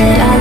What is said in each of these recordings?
that I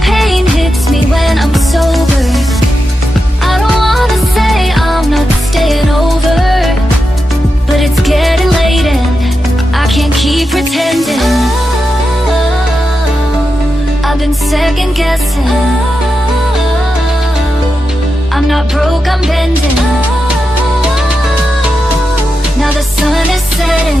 sudden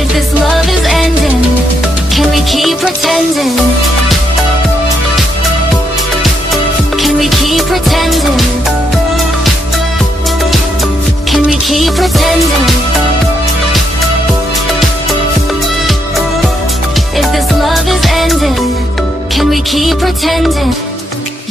If this love is ending Can we keep pretending? Can we keep pretending? Can we keep pretending? If this love is ending Can we keep pretending?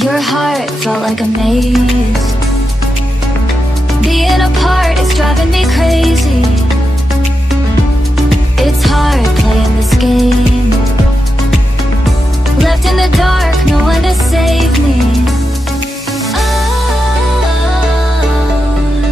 Your heart felt like a maze Being apart is driving me crazy save me. Oh.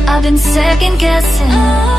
I've been second guessing. Oh,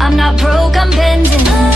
I'm not broke, I'm bending. Oh,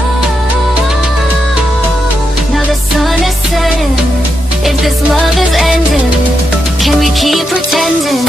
now the sun is setting. If this love is ending, can we keep pretending?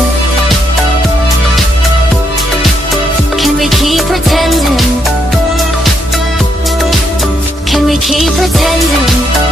Can we keep pretending? Can we keep pretending?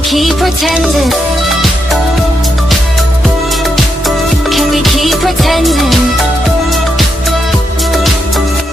we keep pretending? Can we keep pretending?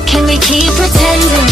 Can we keep pretending?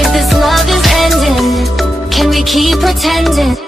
If this love is ending, can we keep pretending?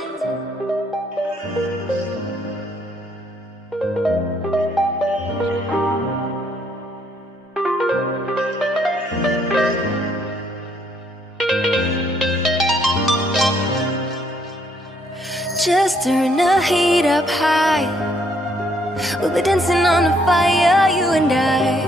We'll be dancing on the fire, you and I.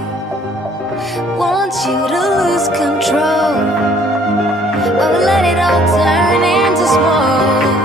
Want you to lose control. While we let it all turn into smoke.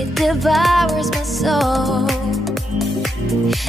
it devours my soul.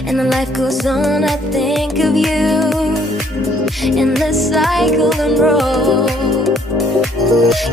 And the life goes on, I think of you. And the cycle unrolls.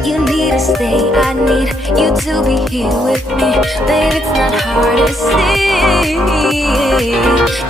You need to stay, I need you to be here with me. Babe, it's not hard to see.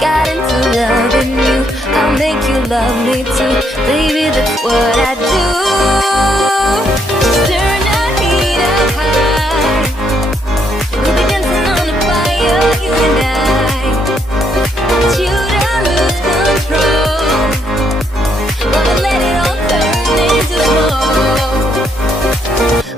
Got into loving you, I'll make you love me too. Baby, that's what I do. Turn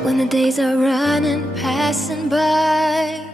When the days are running, passing by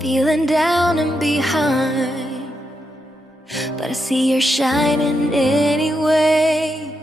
Feeling down and behind. But I see you're shining anyway.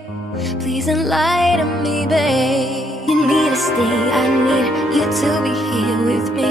Please enlighten me, babe. You need to stay, I need you to be here with me,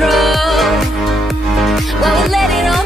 control. While we let it all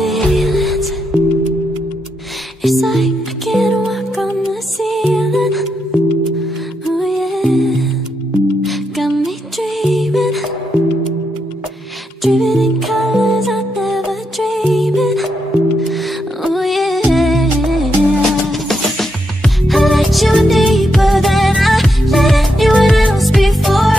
feelings. It's like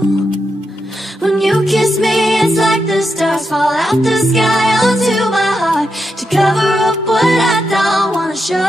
When you kiss me, it's like the stars fall out the sky onto my heart To cover up what I don't wanna show.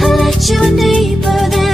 I let you in deeper than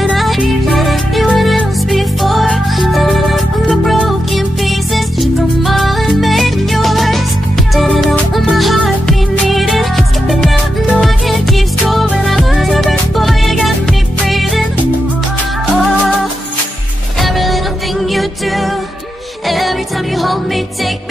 Hold me, take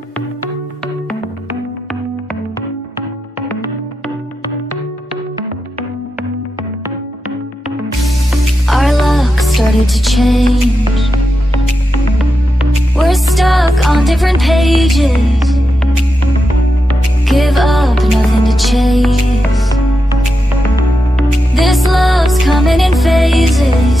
in phases.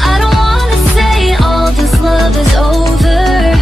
I don't wanna say all this love is over.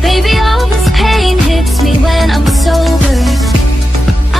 Baby, all this pain hits me when I'm sober.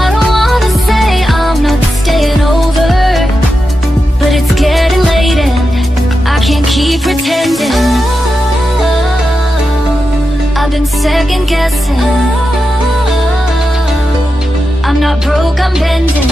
I don't wanna say I'm not staying over But it's getting late and I can't keep pretending. Oh, I've been second guessing. Oh, I'm not broke, I'm bending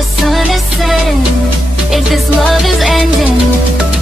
the sun is setting If this love is ending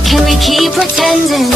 Can we keep pretending?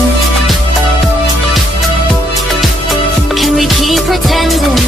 Can we keep pretending?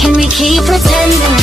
Can we keep pretending?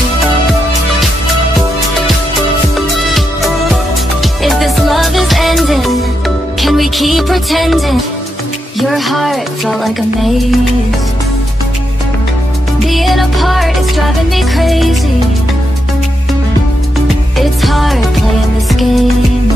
If this love is ending, can we keep pretending? Your heart felt like a maze. Apart is driving me crazy. It's hard playing this game.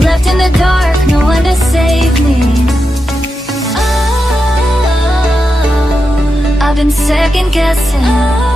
Left in the dark, no one to save me. Oh, I've been second guessing. Oh,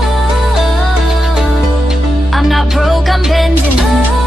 I'm not broke, I'm bending. Oh,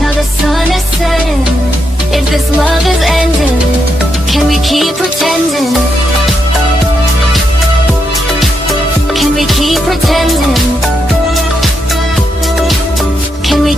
now the sun is setting. If this love is ending, can we keep pretending?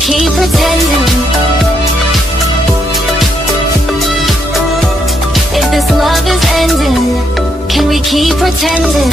Keep pretending? If this love is ending, can we keep pretending?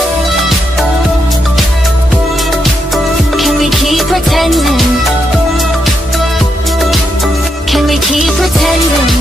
Can we keep pretending? Can we keep pretending?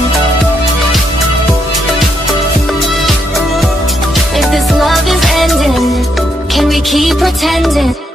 If this love is ending, can we keep pretending?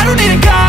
I don't need a guide,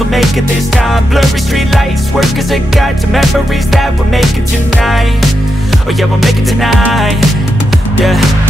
we'll make it this time. Blurry street lights, work as a guide To memories that we're making tonight. Oh yeah, we'll make it tonight. Yeah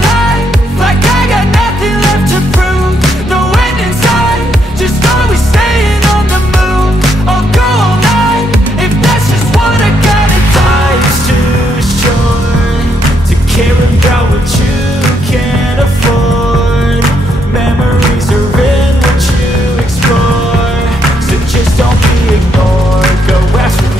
care about what you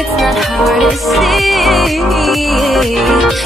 it's not hard to see.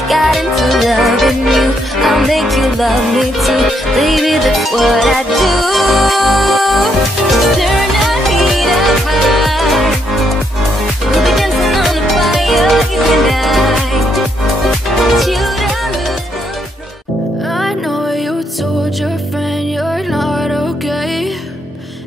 Got into loving you, I'll make you love me too. Baby, that's what I do. Turn the heat up high. We'll be dancing on the fire, you and I. I know you told your friend you're not okay.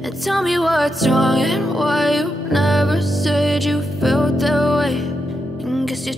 And tell me what's wrong and why you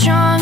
strong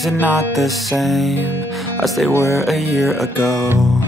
things are not the same as they were a year ago.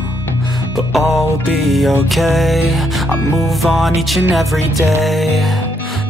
But all will be okay. I move on each and every day.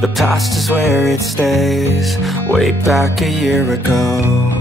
The past is where it stays, way back a year ago.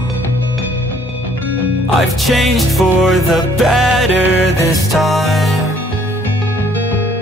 I've changed for the better this time.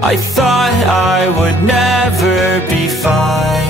I thought I would never be fine.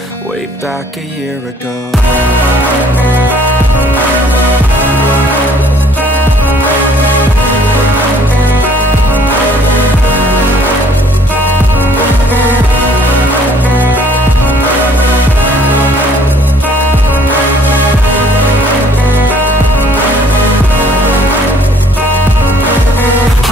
way back a year ago.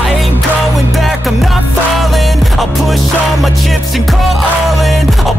I ain't going back, I'm not falling I'll push all my chips and call all in I'll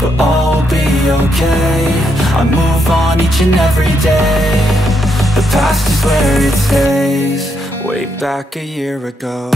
But all will be okay, I move on each and every day. The past is where it stays, way back a year ago.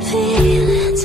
Feelings.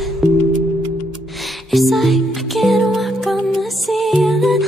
It's like I can't walk on the ceiling.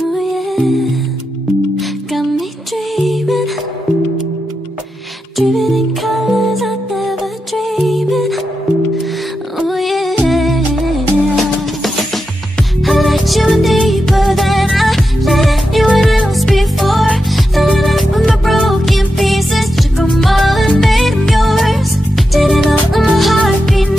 Oh yeah,